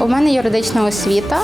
У мене юридична освіта,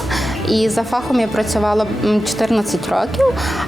і за фахом я працювала 14 років.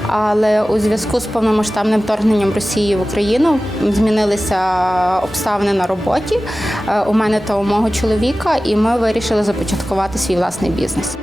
Але у зв'язку з повномасштабним вторгненням Росії в Україну змінилися обставини на роботі е, у мене та у мого чоловіка, і ми вирішили започаткувати свій власний бізнес.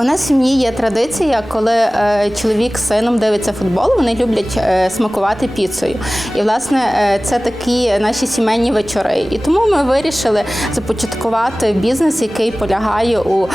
У нас в сім'ї є традиція, коли е, чоловік з сином дивиться футбол, вони люблять е, смакувати піцею. І власне е, це такі наші сімейні вечори. І тому ми вирішили започаткувати бізнес, який полягає у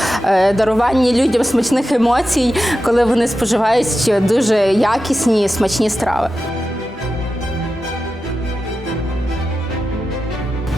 даруванні людям смачних емоцій, коли вони споживають дуже якісні смачні страви.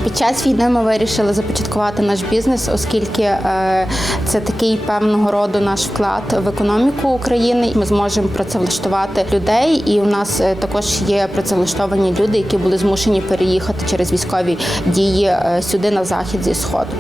Під час війни ми вирішили започаткувати наш бізнес, оскільки е, це такий певного роду наш вклад в економіку України. Ми зможемо працевлаштувати людей, і у нас е, також є працевлаштовані люди, які були змушені переїхати через військові дії е, сюди на захід зі сходу.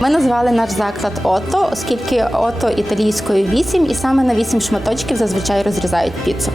Ми назвали наш заклад Ото, оскільки ото італійською 8, і саме на 8 шматочків зазвичай розрізають піцу.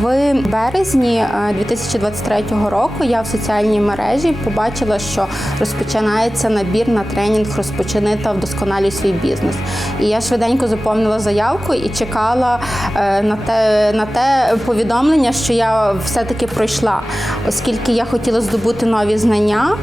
В березні е, 2023 року я в соціальній мережі побачила, що розпочинається набір на тренінг Розпочини та вдосконалюй свій бізнес. І я швиденько заповнила заявку і чекала е, на те, на те повідомлення, що я все-таки пройшла, оскільки я хотіла здобути нові знання.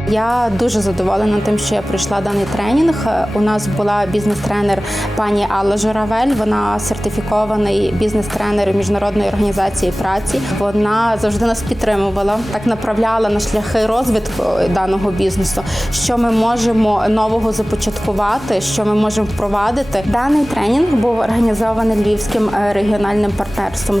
Я дуже задоволена тим, що я пройшла даний тренінг. У нас була бізнес-тренер пані Алла Журавель. Вона сертифікований бізнес-тренер міжнародної організації праці. Вона завжди нас підтримувала, так направляла на шляхи розвитку даного бізнесу, що ми можемо нового започаткувати, що ми можемо впровадити. Даний тренінг був організований Львівським е, регіональним партнерством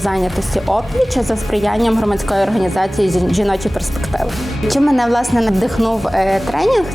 зайнятості опліч за сприянням громадської організації жіночі перспективи. Чим мене власне надихнув е, тренінг,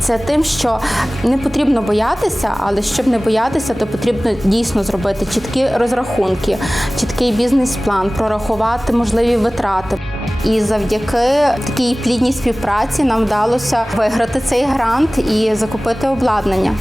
це тим, що не потрібно боятися, але щоб не боятися, то потрібно дійсно зробити чіткі розрахунки, чіткий бізнес-план, прорахувати можливі витрати. І завдяки такій плідній співпраці нам вдалося виграти цей грант і закупити обладнання.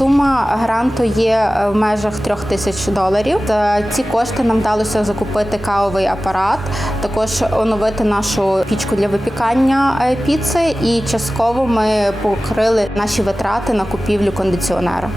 Сума гранту є е, в межах трьох тисяч доларів. За ці кошти нам вдалося закупити кавовий апарат, також оновити нашу пічку для випікання е, піци, і частково ми покрили наші витрати на купівлю кондиціонера.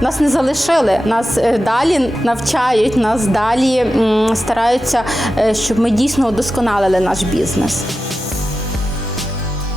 Нас не залишили, нас е, далі навчають, нас далі стараються, е, щоб ми дійсно удосконалили наш бізнес.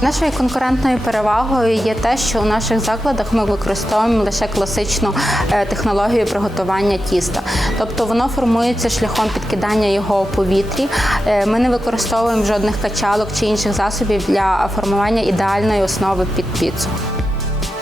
Нашою конкурентною перевагою є те, що у наших закладах ми використовуємо лише класичну е, технологію приготування тіста, тобто воно формується шляхом підкидання його у повітрі. Е, Ми не використовуємо жодних качалок чи інших засобів для формування ідеальної основи під піцу.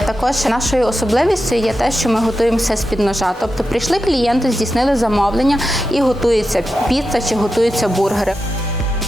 Також нашою особливістю є те, що ми готуємо все з-під ножа. Тобто прийшли клієнти, здійснили замовлення і готується піца чи готуються бургери.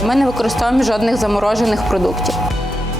Ми не використовуємо жодних заморожених продуктів.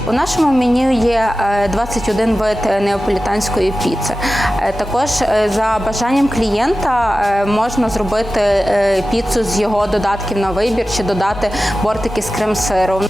У нашому меню є е, 21 вид неаполітанської піци. Е, Також е, за бажанням клієнта е, можна зробити е, піцу з його додатків на вибір чи додати бортики з крем-сиру.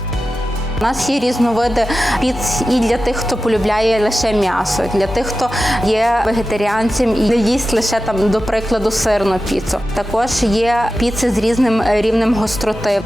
У нас є різновиди піц і для тих, хто полюбляє лише м'ясо, для тих, хто є вегетаріанцем і їсть лише там, до прикладу, сирну піцу. Також є піци з різним е, рівнем гостроти.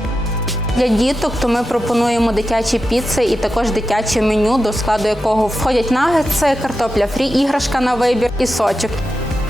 Для діток то ми пропонуємо дитячі піци і також дитяче меню, до складу якого входять нагетси, картопля фрі, іграшка на вибір і сочок.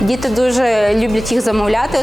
Діти дуже люблять їх замовляти.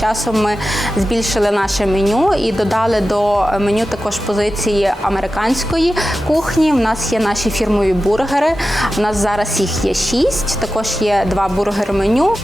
Часом ми збільшили наше меню і додали до меню також позиції американської кухні. У нас є наші фірмові бургери. У нас зараз їх є шість. Також є два бургер меню.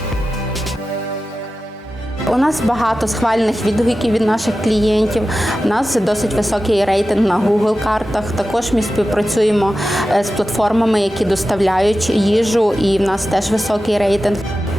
У нас багато схвальних відгуків від наших клієнтів. У нас досить високий рейтинг на Google картах. Також ми співпрацюємо е, з платформами, які доставляють їжу, і в нас теж високий рейтинг.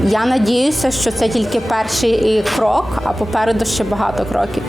Я надіюся, що це тільки перший крок, а попереду ще багато кроків.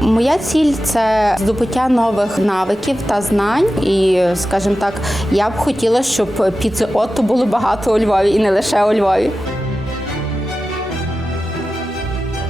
Моя ціль це здобуття нових навиків та знань. І, скажімо так, я б хотіла, щоб піци Отто було багато у Львові і не лише у Львові.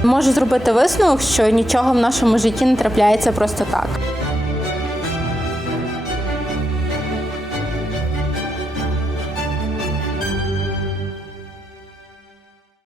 Можу зробити висновок, що нічого в нашому житті не трапляється просто так.